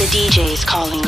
The DJ's calling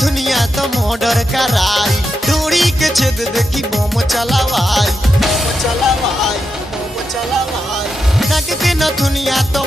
दुनिया तो कराई डोरी के छेद देखी बम चलावाई। बम चलावाई बम चलावाई। के तो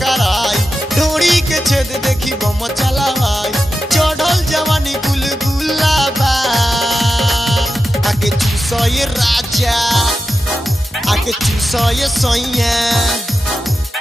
कराई डोरी के छेद देखी बम चलावाई। आके चूसय सैया,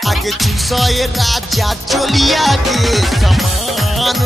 आगे चूसए राजा चोलिया के समान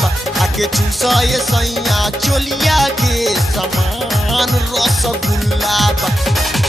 बा। आगे चूसए सैया चोलिया के समान बा।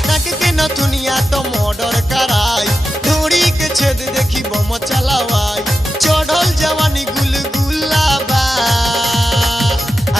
नाक के नथुनिया तो मर्डर कराई डोरी के छेद देखी बम चलावाई, चढ़ल जवानी गुल गुलाबा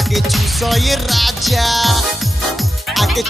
आगे चूसए राजा आगे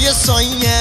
ये सैया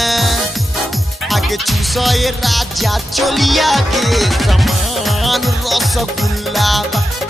आगे चूसए राजा चोलिया के समान रसगुल्ला।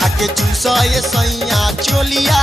आगे चूसा ये सैया चोलिया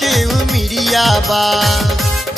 सोलह के उमिरिया बा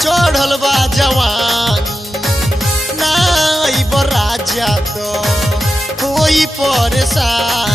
चढ़ल बा जवानी नाई राजा तो कोई परेशानी परेशानी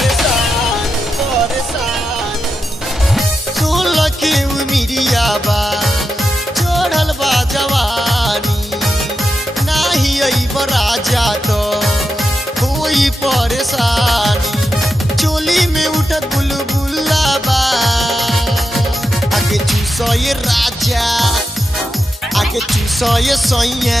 राजा आगे चूसए सैया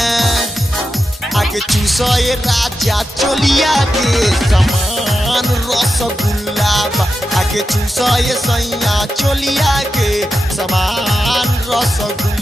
आगे चूसए राजा चोलिया के समान रसगुल्ला आगे आगे चूसए सैया चोलिया के समान रसगुल्ला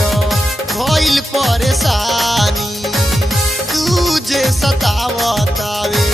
तो भइल परेशानी, तुझे सतावतावे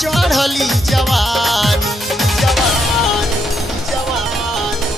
चढ़ली जवानी जवानी जवानी।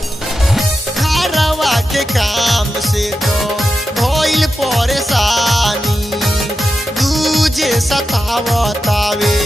के काम से तो भइल परेशानी दूजे सतावतावे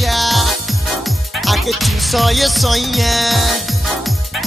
राजा आगे चूसए सैया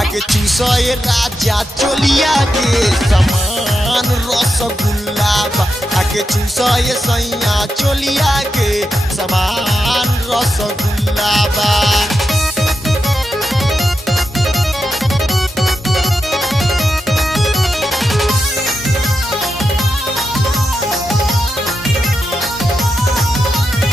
आगे चूसए राजा चोलिया के समान रसगुल्ला आगे आगे चूसए सैया चोलिया के समान रसगुल्ला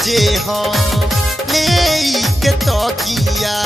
रोज़े हम ले के तकिया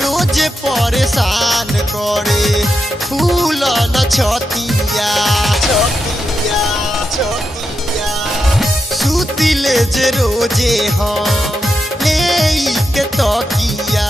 रोज़े परेशान करे, फूल न छतिया छतिया छतिया। सुतिले जे रोज़े हम ले के तकिया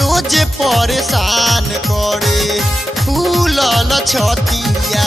रोज़े परेशान करे, फूल न छतिया।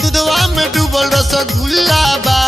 दूधवा में डूबल रसगुल्ला बा।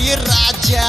चूसए राजा।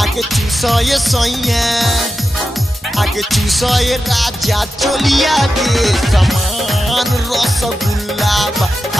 आगे चूसए सैया। आगे चूसए राजा। चोलिया के समान रसगुल्ला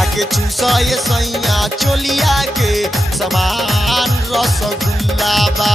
आके चूसा ये सैया। चोलिया के समान रसगुल्ला बा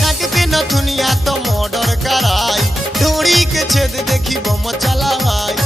नाक के नथुनिया तो मर्डर कराई। ढोड़ी के छेद देखी बम चलावाई। चढ़ल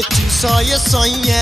आके चूसा ये सैया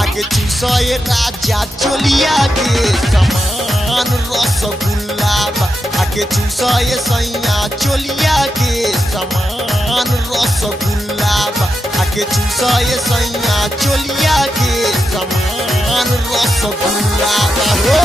आके चूसा ये राजा चोलिया के। समान रसगुल्ला बा आके चूसा ये सैया चोलिया के। समान रसगुल्ला बा आके चूसा ये सैया चोलिया के। समान रसगुल्ला हो